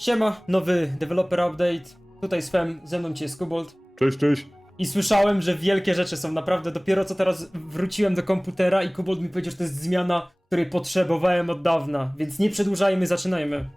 Siema, nowy developer update. Tutaj Sven, ze mną cię jest Kubold. Cześć, cześć. I słyszałem, że wielkie rzeczy są naprawdę. Dopiero co teraz wróciłem do komputera i Kubold mi powiedział, że to jest zmiana, której potrzebowałem od dawna. Więc nie przedłużajmy, zaczynajmy.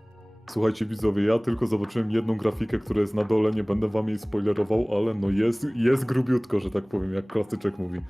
Słuchajcie widzowie, ja tylko zobaczyłem jedną grafikę, która jest na dole, nie będę wam jej spoilerował, ale no jest, jest grubiutko, że tak powiem, jak klasyczek mówi.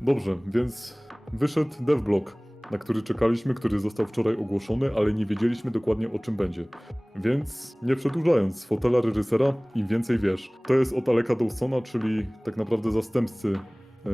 Dobrze, więc wyszedł devblog, na który czekaliśmy, który został wczoraj ogłoszony, ale nie wiedzieliśmy dokładnie o czym będzie. Więc nie przedłużając, z fotela reżysera im więcej wiesz. To jest od Aleka Dawsona, czyli tak naprawdę zastępcy e,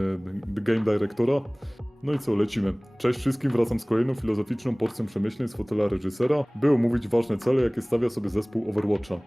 game directora. No i co, lecimy. Cześć wszystkim, wracam z kolejną filozoficzną porcją przemyśleń z fotela reżysera, by omówić ważne cele, jakie stawia sobie zespół Overwatcha.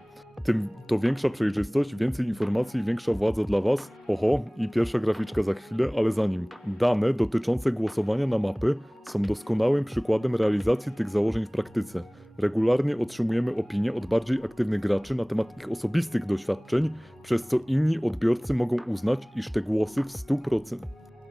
Tym to większa przejrzystość, więcej informacji i większa władza dla Was. Oho, i pierwsza graficzka za chwilę, ale zanim. Dane dotyczące głosowania na mapy są doskonałym przykładem realizacji tych założeń w praktyce. Regularnie otrzymujemy opinie od bardziej aktywnych graczy na temat ich osobistych doświadczeń, przez co inni odbiorcy mogą uznać, iż te głosy w 100%,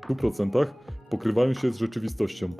100% pokrywają się z rzeczywistością.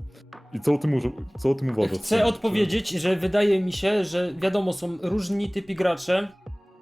I co o tym, co o tym uważasz? Chcę odpowiedzieć, że wydaje mi się, że wiadomo, są różni typy gracze.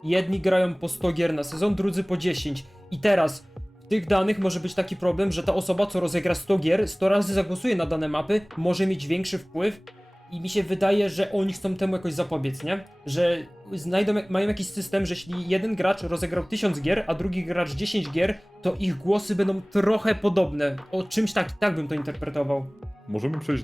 Jedni grają po 100 gier na sezon, drudzy po 10. I teraz w tych danych może być taki problem, że ta osoba, co rozegra 100 gier, 100 razy zagłosuje na dane mapy, może mieć większy wpływ. I mi się wydaje, że oni chcą temu jakoś zapobiec, nie? Że znajdą, mają jakiś system, że jeśli jeden gracz rozegrał 1000 gier, a drugi gracz 10 gier, to ich głosy będą trochę podobne. O czymś tak, tak bym to interpretował. Możemy przejść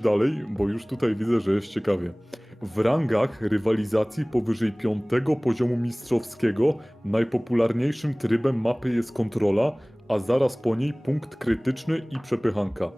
dalej, bo już tutaj widzę, że jest ciekawie. W rangach rywalizacji powyżej piątego poziomu mistrzowskiego najpopularniejszym trybem mapy jest kontrola, a zaraz po niej punkt krytyczny i przepychanka.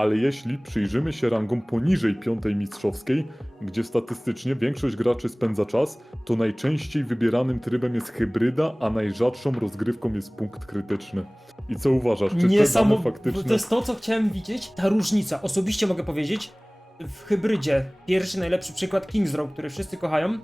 Ale jeśli przyjrzymy się rangom poniżej piątej mistrzowskiej, gdzie statystycznie większość graczy spędza czas, to najczęściej wybieranym trybem jest hybryda, a najrzadszą rozgrywką jest punkt krytyczny. I co uważasz? Czy te dane Niesamowite. faktycznie... To jest to, co chciałem widzieć. Ta różnica. Osobiście mogę powiedzieć, w hybrydzie, pierwszy najlepszy przykład King's Row, który wszyscy kochają.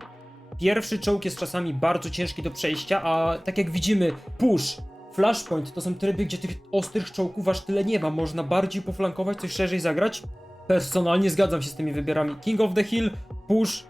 Pierwszy czołg jest czasami bardzo ciężki do przejścia, a tak jak widzimy, push, flashpoint to są tryby, gdzie tych ostrych czołgów aż tyle nie ma. Można bardziej poflankować, coś szerzej zagrać. Personalnie zgadzam się z tymi wybiorami. King of the Hill, push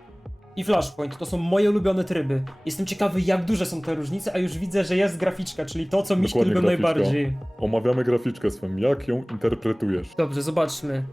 i flashpoint to są moje ulubione tryby. Jestem ciekawy, jak duże są te różnice, a już widzę, że jest graficzka, czyli to, co miśki Dokładnie lubią graficzka. najbardziej. Omawiamy graficzkę swą. Jak ją interpretujesz? Dobrze, zobaczmy.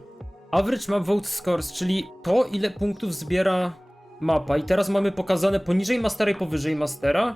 Average Map Vote Scores, czyli to, ile punktów zbiera mapa. I teraz mamy pokazane poniżej Mastera i powyżej Mastera.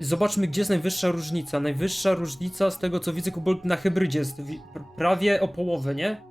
Zobaczmy, gdzie jest najwyższa różnica. Najwyższa różnica, z tego co widzę, Kubolt na hybrydzie jest wi- pr- prawie o połowę, nie?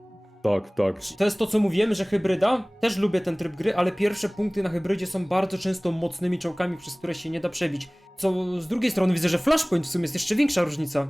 Tak, tak. To jest to, co mówiłem, że hybryda, też lubię ten tryb gry, ale pierwsze punkty na hybrydzie są bardzo często mocnymi czołkami, przez które się nie da przebić. Co z drugiej strony widzę, że Flashpoint w sumie jest jeszcze większa różnica.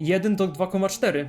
1 do 2,4.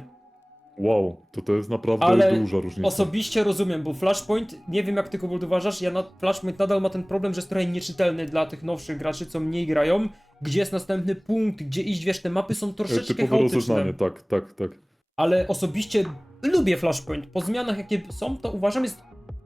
Wow, to to jest naprawdę Ale duża różnica. Osobiście rozumiem, bo Flashpoint, nie wiem jak ty Kubold uważasz, ja na Flashpoint nadal ma ten problem, że jest trochę nieczytelny dla tych nowszych graczy, co mniej grają. Gdzie jest następny punkt, gdzie iść, wiesz, te mapy są E, troszeczkę Typowe chaotyczne. rozeznanie, tak, tak, tak. Ale osobiście lubię Flashpoint. Po zmianach jakie są, to uważam jest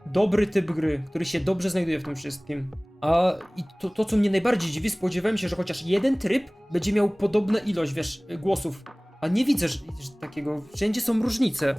dobry typ gry, który się dobrze znajduje w tym wszystkim. A i to, to co mnie najbardziej dziwi, spodziewałem się, że chociaż jeden tryb będzie miał podobną ilość, wiesz, głosów. A nie widzę że, że takiego, wszędzie są różnice.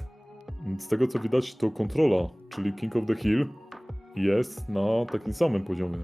Z tego co widać, to kontrola, czyli King of the Hill, jest na takim samym poziomie.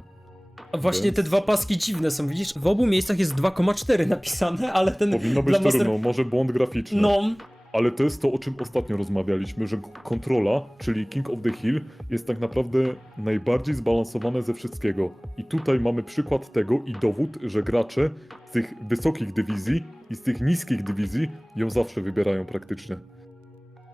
A właśnie Więc- te dwa paski dziwne są, widzisz? W obu miejscach jest 2,4 napisane, ale ten Powinno być dla master... równo, może błąd graficzny. No, Ale to jest to, o czym ostatnio rozmawialiśmy, że kontrola, czyli King of the Hill, jest tak naprawdę najbardziej zbalansowane ze wszystkiego. I tutaj mamy przykład tego i dowód, że gracze z tych wysokich dywizji i z tych niskich dywizji ją zawsze wybierają praktycznie.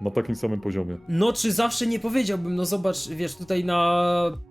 Na takim samym poziomie. no czy zawsze nie powiedziałbym, no zobacz, wiesz, tutaj na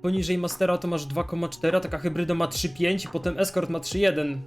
poniżej Mastera to masz 2,4, a taka hybryda ma 3,5 i potem Escort ma 3,1.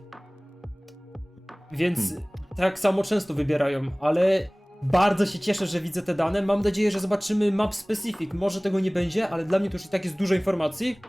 Więc Hmm. tak samo często wybierają, ale bardzo się cieszę, że widzę te dane. Mam nadzieję, że zobaczymy map specific. Może tego nie będzie, ale dla mnie to już i tak jest dużo informacji.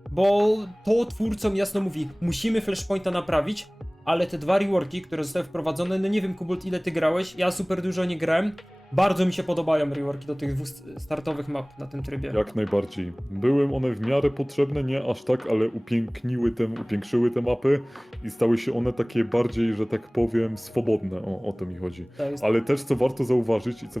Bo to twórcom jasno mówi, musimy Flashpointa naprawić, ale te dwa reworki, które zostały wprowadzone, no nie wiem Kubult ile ty grałeś, ja super dużo nie grałem. Bardzo mi się podobają reworki do tych dwóch startowych map na tym trybie. Jak najbardziej. Były one w miarę potrzebne, nie aż tak, ale upiękniły te, upiększyły te mapy i stały się one takie bardziej, że tak powiem, swobodne. O, o to mi chodzi. To jest... Ale też co warto zauważyć i co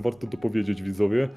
warto dopowiedzieć widzowie,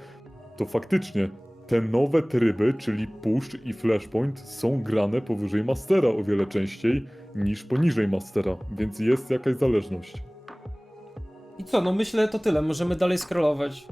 to faktycznie te nowe tryby, czyli push i flashpoint, są grane powyżej mastera o wiele częściej niż poniżej mastera, więc jest jakaś zależność. I co, no myślę to tyle, możemy dalej scrollować.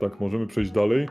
Tak, możemy przejść dalej.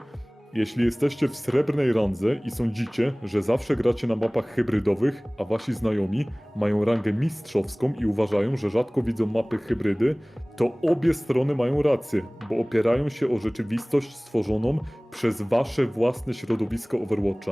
Jeśli jesteście w srebrnej randze i sądzicie, że zawsze gracie na mapach hybrydowych, a wasi znajomi mają rangę mistrzowską i uważają, że rzadko widzą mapy hybrydy, to obie strony mają rację, bo opierają się o rzeczywistość stworzoną przez wasze własne środowisko Overwatcha.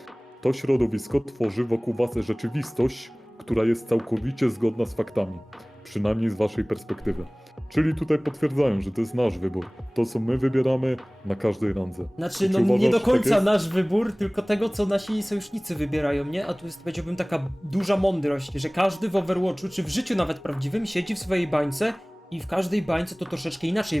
To środowisko tworzy wokół was rzeczywistość, która jest całkowicie zgodna z faktami, przynajmniej z waszej perspektywy. Czyli tutaj potwierdzają, że to jest nasz wybór. To, co my wybieramy na każdej randze. Znaczy, Czy no uważasz, nie do że tak końca jest? nasz wybór, tylko tego, co nasi sojusznicy wybierają, nie? A tu jest, powiedziałbym, taka duża mądrość, że każdy w Overwatchu, czy w życiu nawet prawdziwym, siedzi w swojej bańce i w każdej bańce to troszeczkę inaczej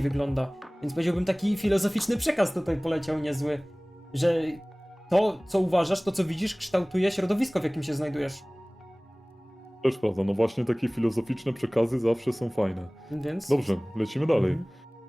wygląda. Więc powiedziałbym, taki filozoficzny przekaz tutaj poleciał niezły, że to, co uważasz, to, co widzisz, kształtuje środowisko, w jakim się znajdujesz. Też prawda, no właśnie takie filozoficzne przekazy zawsze są fajne. Więc... Dobrze, lecimy dalej. Mhm.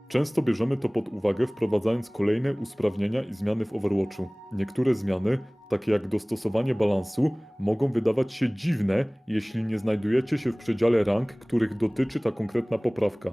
Często bierzemy to pod uwagę, wprowadzając kolejne usprawnienia i zmiany w Overwatchu. Niektóre zmiany, takie jak dostosowanie balansu, mogą wydawać się dziwne, jeśli nie znajdujecie się w przedziale rank, których dotyczy ta konkretna poprawka.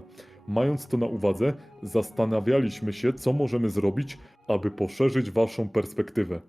Mając to na uwadze, zastanawialiśmy się, co możemy zrobić, aby poszerzyć Waszą perspektywę.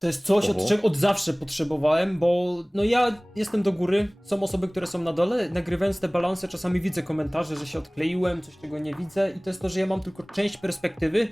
To jest coś, od czego od zawsze potrzebowałem, bo no ja jestem do góry, są osoby, które są na dole, nagrywając te balanse czasami widzę komentarze, że się odkleiłem, coś czego nie widzę. I to jest to, że ja mam tylko część perspektywy.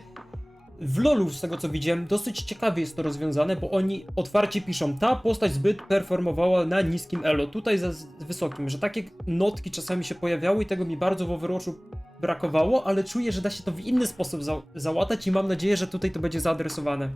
W LoLu, z tego co widziałem, dosyć ciekawie jest to rozwiązane, bo oni otwarcie piszą, ta postać zbyt performowała na niskim elo, tutaj za wysokim, że takie notki czasami się pojawiały i tego mi bardzo w Overwatchu brakowało, ale czuję, że da się to w inny sposób za załatać i mam nadzieję, że tutaj to będzie zaadresowane.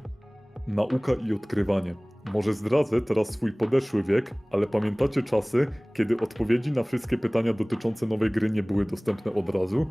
Nauka i odkrywanie. Może zdradzę teraz swój podeszły wiek, ale pamiętacie czasy, kiedy odpowiedzi na wszystkie pytania dotyczące nowej gry nie były dostępne od razu?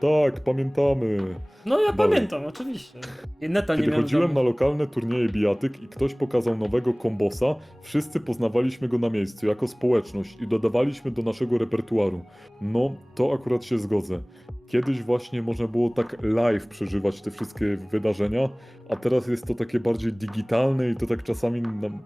Tak, pamiętamy. No ja Dalej. pamiętam, oczywiście. Neta nie Kiedy miałem chodziłem na domu. lokalne turnieje bijatyk i ktoś pokazał nowego kombosa, wszyscy poznawaliśmy go na miejscu jako społeczność i dodawaliśmy do naszego repertuaru. No, to akurat się zgodzę. Kiedyś właśnie można było tak live przeżywać te wszystkie wydarzenia, a teraz jest to takie bardziej digitalne i to tak czasami nam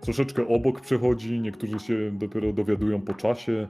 troszeczkę obok przechodzi, niektórzy się dopiero dowiadują po czasie.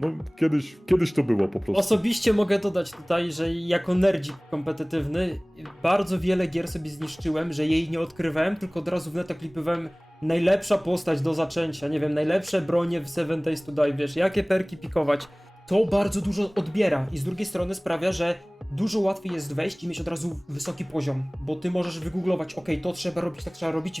No, kiedyś, kiedyś to było po prostu. Osobiście mogę dodać tutaj, że jako nerdzik kompetytywny bardzo wiele gier sobie zniszczyłem, że jej nie odkrywałem, tylko od razu w neta klipowałem najlepsza postać do zaczęcia, nie wiem, najlepsze bronie w Seven Days to Die, wiesz, jakie perki pikować. To bardzo dużo odbiera i z drugiej strony sprawia, że dużo łatwiej jest wejść i mieć od razu wysoki poziom, bo ty możesz wygooglować, ok, to trzeba robić, tak trzeba robić,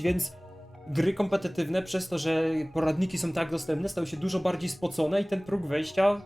więc gry kompetytywne przez to, że poradniki są tak dostępne, stały się dużo bardziej spocone i ten próg wejścia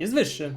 jest wyższy.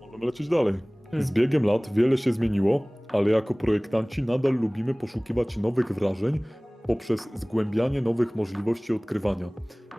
Możemy lecieć dalej. Hmm. Z biegiem lat wiele się zmieniło, ale jako projektanci nadal lubimy poszukiwać nowych wrażeń poprzez zgłębianie nowych możliwości odkrywania.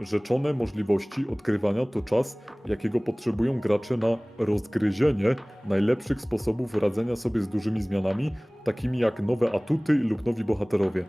Rzeczone możliwości odkrywania to czas, jakiego potrzebują gracze na rozgryzienie najlepszych sposobów radzenia sobie z dużymi zmianami, takimi jak nowe atuty lub nowi bohaterowie.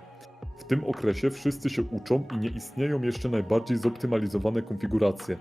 W tym okresie wszyscy się uczą i nie istnieją jeszcze najbardziej zoptymalizowane konfiguracje.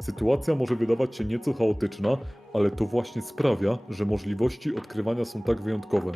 Sytuacja może wydawać się nieco chaotyczna, ale to właśnie sprawia, że możliwości odkrywania są tak wyjątkowe.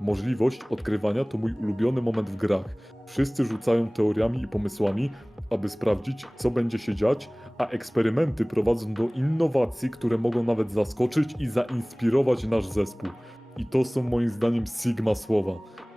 Możliwość odkrywania to mój ulubiony moment w grach. Wszyscy rzucają teoriami i pomysłami, aby sprawdzić, co będzie się dziać, a eksperymenty prowadzą do innowacji, które mogą nawet zaskoczyć i zainspirować nasz zespół. I to są moim zdaniem Sigma słowa.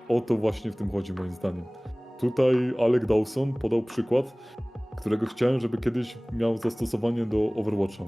O to właśnie w tym chodzi moim zdaniem. Tutaj Alec Dawson podał przykład, którego chciałem, żeby kiedyś miał zastosowanie do Overwatcha.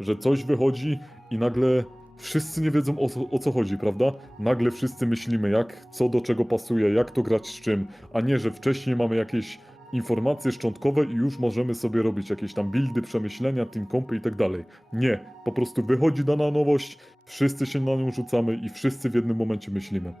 Że coś wychodzi i nagle wszyscy nie wiedzą o co, o co chodzi, prawda? Nagle wszyscy myślimy, jak, co do czego pasuje, jak to grać z czym, a nie, że wcześniej mamy jakieś informacje szczątkowe i już możemy sobie robić jakieś tam buildy, przemyślenia, team compy i tak dalej. Nie, po prostu wychodzi dana nowość, wszyscy się na nią rzucamy i wszyscy w jednym momencie myślimy.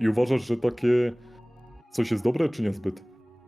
I uważasz, że takie coś jest dobre, czy niezbyt?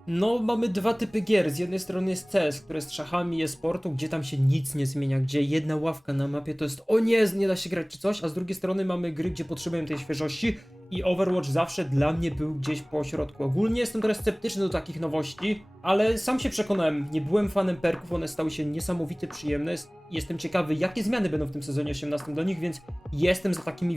No, mamy dwa typy gier. Z jednej strony jest CS, które jest szachami, jest sportu, gdzie tam się nic nie zmienia, gdzie jedna ławka na mapie to jest o nie, nie da się grać czy coś, a z drugiej strony mamy gry, gdzie potrzebujemy tej świeżości i Overwatch zawsze dla mnie był gdzieś po środku. Ogólnie jestem trochę sceptyczny do takich nowości, ale sam się przekonałem, nie byłem fanem perków, one stały się niesamowicie przyjemne. Jest- Jestem ciekawy, jakie zmiany będą w tym sezonie 18 do nich, więc jestem za takimi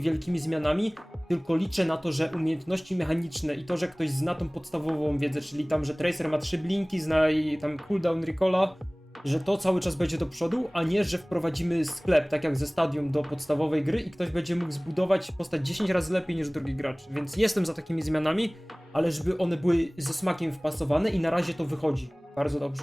wielkimi zmianami, tylko liczę na to, że umiejętności mechaniczne i to, że ktoś zna tą podstawową wiedzę, czyli tam, że Tracer ma trzy blinki, zna i tam cooldown recola, że to cały czas będzie do przodu, a nie, że wprowadzimy sklep, tak jak ze stadium do podstawowej gry i ktoś będzie mógł zbudować postać 10 razy lepiej niż drugi gracz. Więc jestem za takimi zmianami, ale żeby one były ze smakiem wpasowane i na razie to wychodzi. Bardzo dobrze.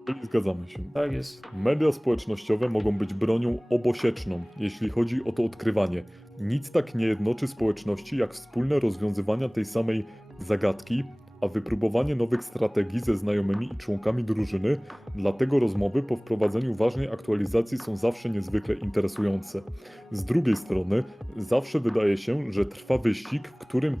Czyli zgadzamy się. Tak jest. Media społecznościowe mogą być bronią obosieczną, jeśli chodzi o to odkrywanie. Nic tak nie jednoczy społeczności jak wspólne rozwiązywania tej samej zagadki, a wypróbowanie nowych strategii ze znajomymi i członkami drużyny, dlatego rozmowy po wprowadzeniu ważnej aktualizacji są zawsze niezwykle interesujące. Z drugiej strony, zawsze wydaje się, że trwa wyścig, w którym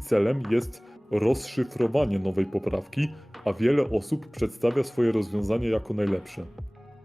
celem jest rozszyfrowanie nowej poprawki, a wiele osób przedstawia swoje rozwiązanie jako najlepsze.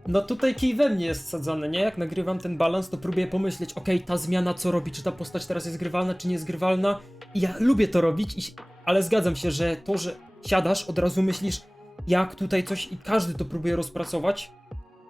No tutaj kij we mnie jest sadzony, nie? Jak nagrywam ten balans, to próbuję pomyśleć, okej, ta zmiana co robi, czy ta postać teraz jest grywalna, czy nie jest grywalna. I ja lubię to robić, i, ale zgadzam się, że to, że siadasz, od razu myślisz, jak tutaj coś i każdy to próbuje rozpracować,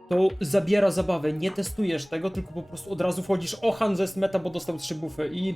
to zabiera zabawę. Nie testujesz tego, tylko po prostu od razu wchodzisz, o Hanzo jest meta, bo dostał trzy buffy i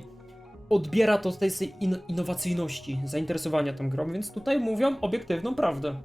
odbiera to z tej in innowacyjności, zainteresowania tą grą, więc tutaj mówią obiektywną prawdę.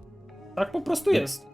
Tak po prostu jest.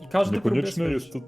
I każdy Niekoniecznie jest, to,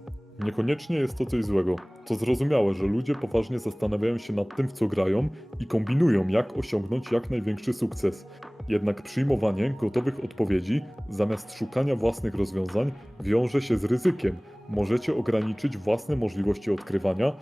niekoniecznie jest to coś złego. To zrozumiałe, że ludzie poważnie zastanawiają się nad tym, w co grają i kombinują, jak osiągnąć jak największy sukces. Jednak przyjmowanie gotowych odpowiedzi zamiast szukania własnych rozwiązań wiąże się z ryzykiem. Możecie ograniczyć własne możliwości odkrywania,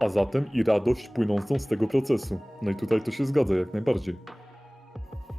a zatem i radość płynącą z tego procesu. No i tutaj to się zgadza jak najbardziej.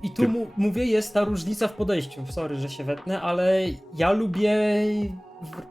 I tu Ty- mu, mówię, jest ta różnica w podejściu. Sorry, że się wetnę, ale ja lubię.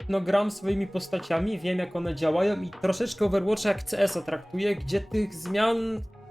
No, gram swoimi postaciami, wiem jak one działają i troszeczkę Overwatcha jak CS-a traktuję, gdzie tych zmian,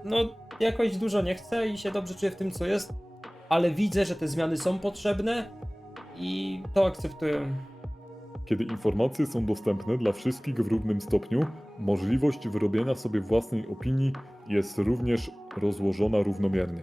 no, jakoś dużo nie chcę i się dobrze czuję w tym, co jest, ale widzę, że te zmiany są potrzebne i to akceptuję. Kiedy informacje są dostępne dla wszystkich w równym stopniu, możliwość wyrobienia sobie własnej opinii jest również rozłożona równomiernie.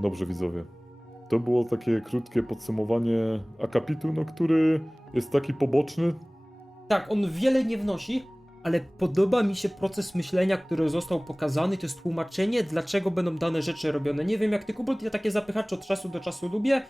Dobrze, widzowie. To było takie krótkie podsumowanie akapitu, no, który jest taki poboczny. Tak, on wiele nie wnosi, ale podoba mi się proces myślenia, który został pokazany. To jest tłumaczenie, dlaczego będą dane rzeczy robione. Nie wiem jak ty, Kubot, ja takie zapychacze od czasu do czasu lubię,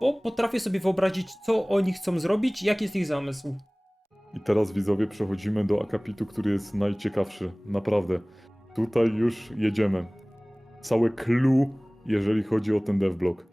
bo potrafię sobie wyobrazić, co oni chcą zrobić, jaki jest ich zamysł. I teraz, widzowie, przechodzimy do akapitu, który jest najciekawszy. Naprawdę. Tutaj już jedziemy. Całe clue, jeżeli chodzi o ten devblog.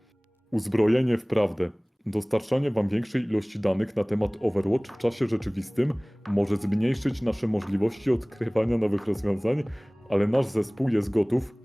Uzbrojenie w prawdę. Dostarczanie Wam większej ilości danych na temat Overwatch w czasie rzeczywistym może zmniejszyć nasze możliwości odkrywania nowych rozwiązań, ale nasz zespół jest gotów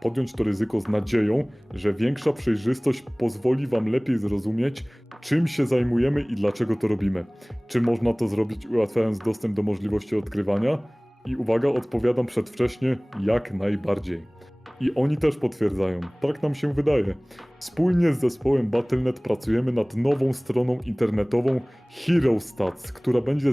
podjąć to ryzyko z nadzieją, że większa przejrzystość pozwoli Wam lepiej zrozumieć, czym się zajmujemy i dlaczego to robimy. Czy można to zrobić ułatwiając dostęp do możliwości odkrywania? I uwaga, odpowiadam przedwcześnie, jak najbardziej. I oni też potwierdzają, tak nam się wydaje. Wspólnie z zespołem Battle.net pracujemy nad nową stroną internetową Hero Stats, która będzie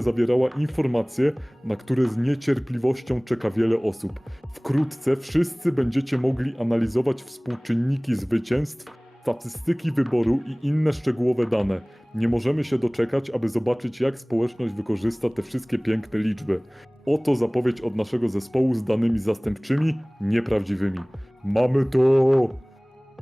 zawierała informacje, na które z niecierpliwością czeka wiele osób. Wkrótce wszyscy będziecie mogli analizować współczynniki zwycięstw, statystyki wyboru i inne szczegółowe dane. Nie możemy się doczekać, aby zobaczyć, jak społeczność wykorzysta te wszystkie piękne liczby. Oto zapowiedź od naszego zespołu z danymi zastępczymi, nieprawdziwymi. Mamy to!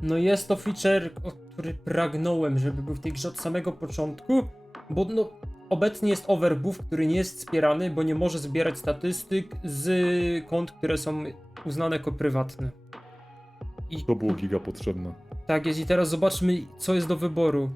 No jest to feature, o który pragnąłem, żeby był w tej grze od samego początku, bo no, obecnie jest overbuff, który nie jest wspierany, bo nie może zbierać statystyk z kont, które są uznane jako prywatne. I To było giga potrzebne. Tak jest i teraz zobaczmy co jest do wyboru.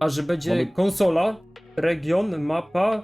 A że będzie Mamy- konsola, region, mapa,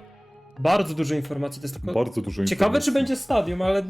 bardzo dużo informacji. To jest tylko Bardzo dużo ciekawe informacji. czy będzie stadium, ale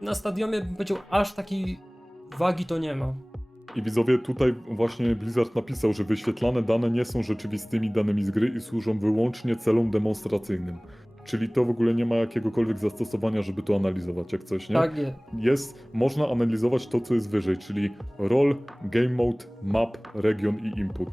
na stadiumie bym powiedział aż takiej wagi to nie ma. I widzowie, tutaj właśnie Blizzard napisał, że wyświetlane dane nie są rzeczywistymi danymi z gry i służą wyłącznie celom demonstracyjnym. Czyli to w ogóle nie ma jakiegokolwiek zastosowania, żeby to analizować, jak coś, nie? Tak jest. Jest, można analizować to, co jest wyżej, czyli rol, game mode, map, region i input.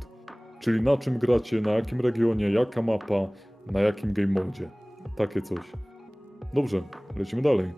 Czyli na czym gracie, na jakim regionie, jaka mapa, na jakim game modzie. Takie coś. Dobrze, lecimy dalej.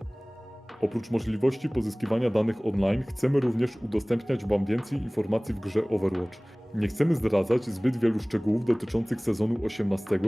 Oprócz możliwości pozyskiwania danych online, chcemy również udostępniać Wam więcej informacji w grze Overwatch. Nie chcemy zdradzać zbyt wielu szczegółów dotyczących sezonu 18,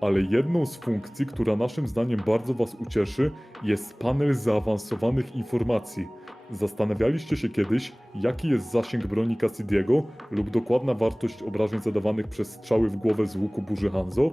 ale jedną z funkcji, która naszym zdaniem bardzo Was ucieszy, jest panel zaawansowanych informacji. Zastanawialiście się kiedyś, jaki jest zasięg broni Cassidiego lub dokładna wartość obrażeń zadawanych przez strzały w głowę z łuku burzy Hanzo?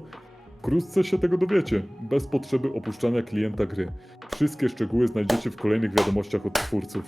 Wkrótce się tego dowiecie, bez potrzeby opuszczania klienta gry. Wszystkie szczegóły znajdziecie w kolejnych wiadomościach od twórców.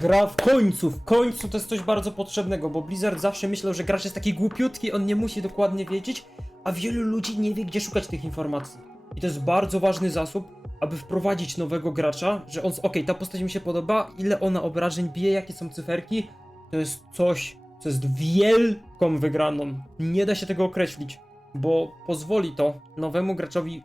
Gra w końcu, w końcu to jest coś bardzo potrzebnego, bo Blizzard zawsze myślał, że gracz jest taki głupiutki, on nie musi dokładnie wiedzieć, a wielu ludzi nie wie, gdzie szukać tych informacji. I to jest bardzo ważny zasób, aby wprowadzić nowego gracza, że on, okej, ta postać mi się podoba, ile ona obrażeń bije, jakie są cyferki, to jest coś, co jest wielką wygraną. Nie da się tego określić, bo pozwoli to nowemu graczowi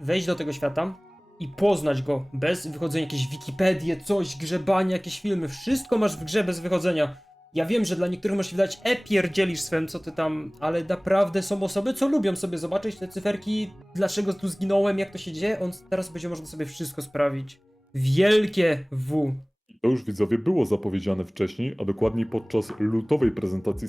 wejść do tego świata, i poznać go bez wychodzenia jakieś Wikipedie, coś, grzebania, jakieś filmy. Wszystko masz w grze bez wychodzenia. Ja wiem, że dla niektórych może się wydać, e pierdzielisz swem, co ty tam, ale naprawdę są osoby, co lubią sobie zobaczyć te cyferki, dlaczego tu zginąłem, jak to się dzieje, on teraz będzie można sobie wszystko sprawić. Wielkie W. To już widzowie było zapowiedziane wcześniej, a dokładniej podczas lutowej prezentacji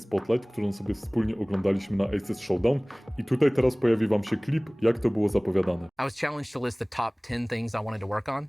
Spotlight, którą sobie wspólnie oglądaliśmy na Aces Showdown. I tutaj teraz pojawi wam się klip, jak to było zapowiadane. I was challenged to list the top 10 things I wanted to work on.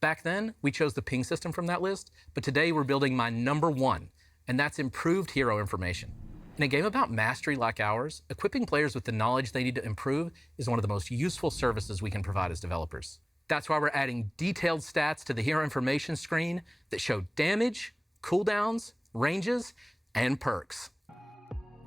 Back then, we chose the ping system from that list, but today we're building my number one, and that's improved hero information. In a game about mastery like ours, equipping players with the knowledge they need to improve is one of the most useful services we can provide as developers. That's why we're adding detailed stats to the hero information screen that show damage, cooldowns, ranges, and perks.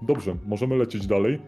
Dobrze, możemy lecieć dalej.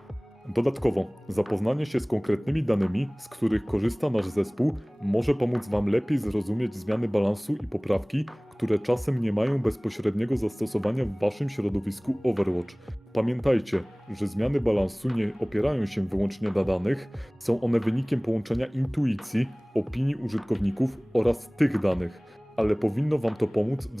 Dodatkowo, zapoznanie się z konkretnymi danymi, z których korzysta nasz zespół, może pomóc Wam lepiej zrozumieć zmiany balansu i poprawki, które czasem nie mają bezpośredniego zastosowania w Waszym środowisku Overwatch. Pamiętajcie, że zmiany balansu nie opierają się wyłącznie na danych, są one wynikiem połączenia intuicji, opinii użytkowników oraz tych danych, ale powinno Wam to pomóc w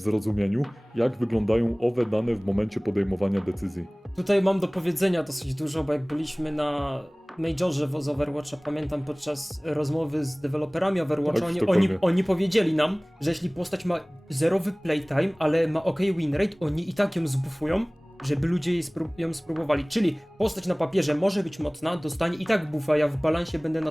zrozumieniu, jak wyglądają owe dane w momencie podejmowania decyzji. Tutaj mam do powiedzenia dosyć dużo, bo jak byliśmy na Majorze z Overwatcha, pamiętam podczas rozmowy z deweloperami Overwatcha, Tak, oni, oni, oni powiedzieli nam, że jeśli postać ma zerowy playtime, ale ma ok win rate, oni i tak ją zbufują, żeby ludzie jej spró- ją spróbowali. Czyli postać na papierze może być mocna, dostanie i tak buffa, ja w balansie będę na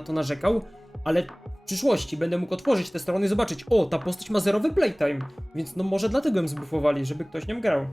to narzekał, ale w przyszłości będę mógł otworzyć te strony i zobaczyć, o, ta postać ma zerowy playtime, więc no może dlatego ją zbufowali, żeby ktoś nią grał.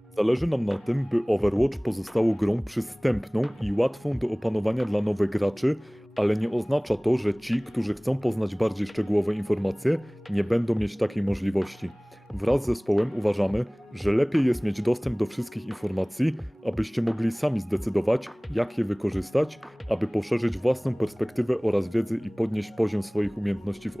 Zależy nam na tym, by Overwatch pozostało grą przystępną i łatwą do opanowania dla nowych graczy, ale nie oznacza to, że ci, którzy chcą poznać bardziej szczegółowe informacje, nie będą mieć takiej możliwości. Wraz z zespołem uważamy, że lepiej jest mieć dostęp do wszystkich informacji, abyście mogli sami zdecydować, jak je wykorzystać, aby poszerzyć własną perspektywę oraz wiedzę i podnieść poziom swoich umiejętności w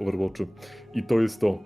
Overwatchu. I to jest to.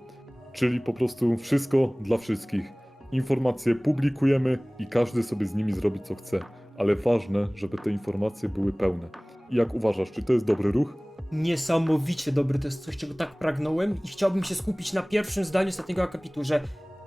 Czyli po prostu wszystko dla wszystkich. Informacje publikujemy i każdy sobie z nimi zrobi co chce, ale ważne, żeby te informacje były pełne. I jak uważasz, czy to jest dobry ruch? niesamowicie dobry, to jest coś, czego tak pragnąłem i chciałbym się skupić na pierwszym zdaniu ostatniego akapitu, że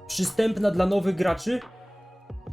przystępna dla nowych graczy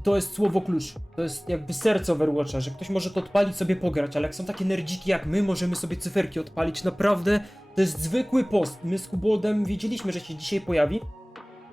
to jest słowo klucz. To jest jakby serce Overwatcha, że ktoś może to odpalić sobie pograć, ale jak są takie nerdziki jak my, możemy sobie cyferki odpalić. Naprawdę to jest zwykły post. My z Kuboldem wiedzieliśmy, że się dzisiaj pojawi.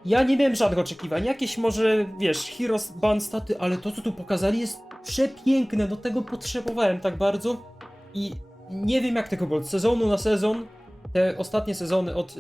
Ja nie miałem żadnych oczekiwań. Jakieś może, wiesz, Heroes Band staty, ale to co tu pokazali jest przepiękne. Do tego potrzebowałem tak bardzo. I nie wiem jak tego było. Z sezonu na sezon, te ostatnie sezony od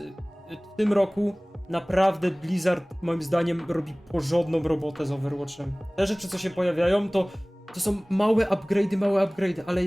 w tym roku, naprawdę Blizzard moim zdaniem robi porządną robotę z Overwatchem. Te rzeczy co się pojawiają to, to są małe upgrade'y, małe upgrade'y, ale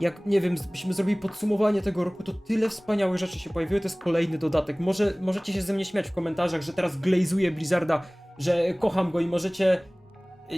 jak, nie wiem, byśmy zrobili podsumowanie tego roku, to tyle wspaniałych rzeczy się pojawiły, to jest kolejny dodatek. Może, możecie się ze mnie śmiać w komentarzach, że teraz glazuję Blizzarda, że kocham go i możecie,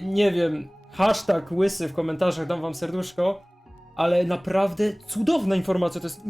nie wiem, hashtag łysy w komentarzach, dam wam serduszko, ale naprawdę cudowna informacja, to jest...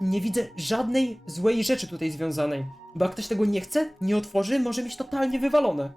Nie widzę żadnej złej rzeczy tutaj związanej, bo jak ktoś tego nie chce, nie otworzy, może mieć totalnie wywalone.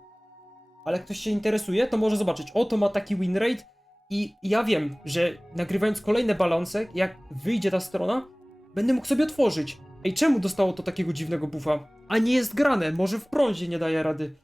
Ale jak ktoś się interesuje, to może zobaczyć, o to ma taki win rate i ja wiem, że nagrywając kolejne balanse, jak wyjdzie ta strona, będę mógł sobie otworzyć. Ej, czemu dostało to takiego dziwnego buffa? A nie jest grane, może w prądzie nie daje rady.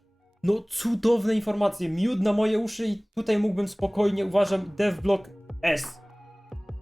No, cudowne informacje, miód na moje uszy i tutaj mógłbym spokojnie, uważam, DevBlock S.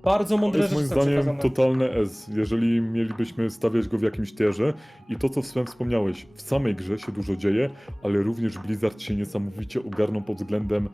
Bardzo To mądre jest moim rzeczy są zdaniem przekazane. totalne S, jeżeli mielibyśmy stawiać go w jakimś tierze. I to, co Sven wspomniałeś, w samej grze się dużo dzieje, ale również Blizzard się niesamowicie ogarnął pod względem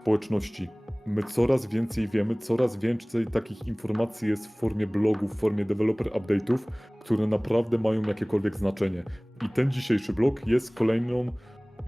społeczności. My coraz więcej wiemy, coraz więcej takich informacji jest w formie blogów, w formie developer update'ów, które naprawdę mają jakiekolwiek znaczenie. I ten dzisiejszy blog jest kolejną,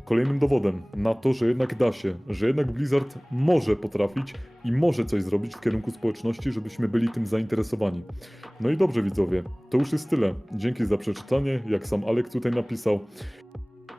kolejnym dowodem na to, że jednak da się, że jednak Blizzard może potrafić i może coś zrobić w kierunku społeczności, żebyśmy byli tym zainteresowani. No i dobrze widzowie, to już jest tyle. Dzięki za przeczytanie, jak sam Alek tutaj napisał.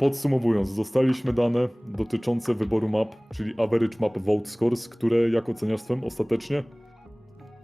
Podsumowując, dostaliśmy dane dotyczące wyboru map, czyli Average Map Vote Scores, które jak oceniasz swem ostatecznie?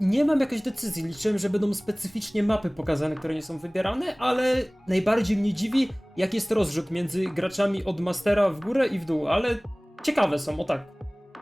Nie mam jakiejś decyzji, liczyłem, że będą specyficznie mapy pokazane, które nie są wybierane, ale najbardziej mnie dziwi, jak jest rozrzut między graczami od Mastera w górę i w dół, ale ciekawe są, o tak.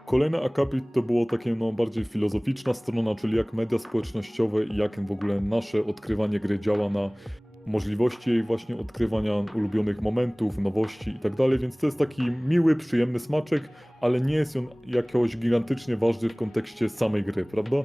Kolejny akapit to było takie no bardziej filozoficzna strona, czyli jak media społecznościowe i jak w ogóle nasze odkrywanie gry działa na możliwości jej właśnie odkrywania ulubionych momentów, nowości i tak dalej, więc to jest taki miły, przyjemny smaczek, ale nie jest on jakoś gigantycznie ważny w kontekście samej gry, prawda?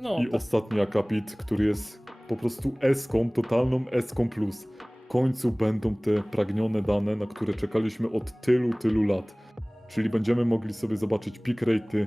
No, I tak. ostatni akapit, który jest po prostu eską, totalną eską plus. W końcu będą te pragnione dane, na które czekaliśmy od tylu, tylu lat. Czyli będziemy mogli sobie zobaczyć pick rate'y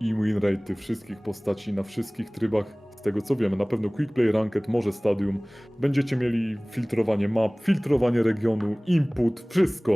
i win rate'y wszystkich postaci na wszystkich trybach. Z tego co wiemy, na pewno Quick Play Ranked, może Stadium. Będziecie mieli filtrowanie map, filtrowanie regionu, input, wszystko.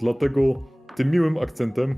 Dlatego tym miłym akcentem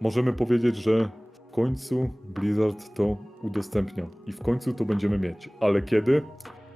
możemy powiedzieć, że w końcu Blizzard to udostępnia i w końcu to będziemy mieć. Ale kiedy?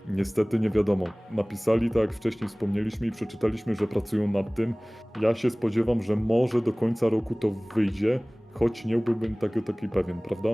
Niestety nie wiadomo. Napisali, tak jak wcześniej wspomnieliśmy i przeczytaliśmy, że pracują nad tym. Ja się spodziewam, że może do końca roku to wyjdzie, choć nie byłbym taki, taki pewien, prawda?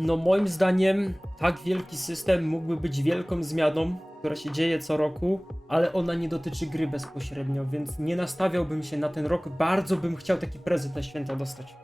No moim zdaniem tak wielki system mógłby być wielką zmianą, która się dzieje co roku, ale ona nie dotyczy gry bezpośrednio, więc nie nastawiałbym się na ten rok. Bardzo bym chciał taki prezent na święta dostać.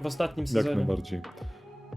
W ostatnim Jak sezonie. najbardziej.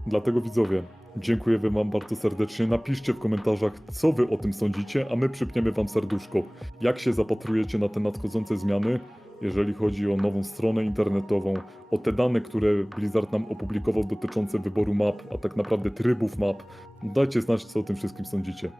Dlatego widzowie, dziękujemy wam bardzo serdecznie. Napiszcie w komentarzach, co wy o tym sądzicie, a my przypniemy wam serduszko. Jak się zapatrujecie na te nadchodzące zmiany, jeżeli chodzi o nową stronę internetową, o te dane, które Blizzard nam opublikował dotyczące wyboru map, a tak naprawdę trybów map. Dajcie znać, co o tym wszystkim sądzicie.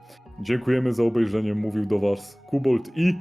Dziękujemy za obejrzenie. Mówił do was Kubolt i...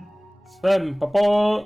Sven, papa!